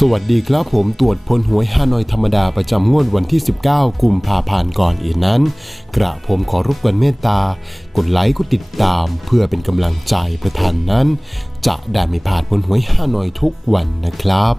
สวัสดีครับผมตรวจพลหวยฮานอยธรรมดาประจำงวดวันที่ 19 กุมภาพันธ์ก่อนอื่นนั้น กระผมขอรบกวนเมตตา กดไลค์กดติดตาม เพื่อเป็นกำลังใจประธานนั้น จะได้ไม่พลาดพลหวยฮานอยทุกวันนะครับ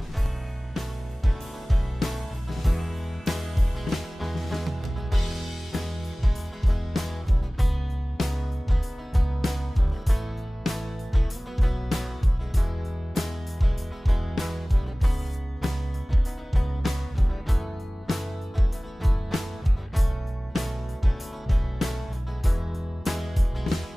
Bye.